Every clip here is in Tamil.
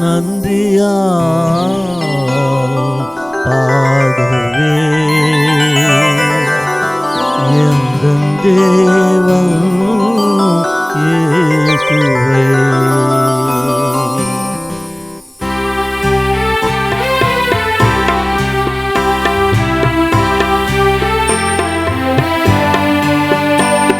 நன்றியால் பாடுவே எந்த தேவன் ஏசுவே.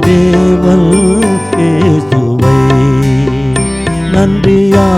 தேவன் இயேசுவை நன்றியா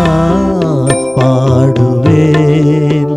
பாடுவேன்.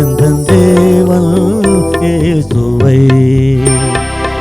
எந்த தேவன் இயேசுவை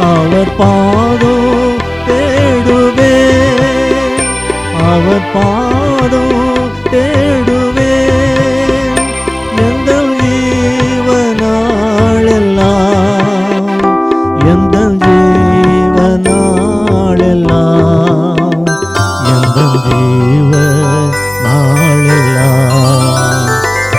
அவர் பாதோ தேடுவேன். அவர் பா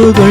the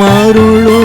மாறுளோ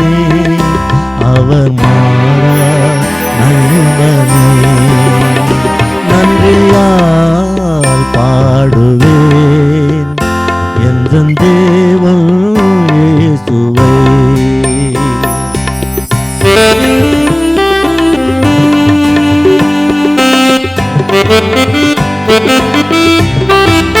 Música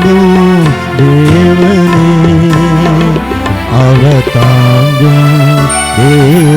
నందు దేవనే అవతాంగ దేవ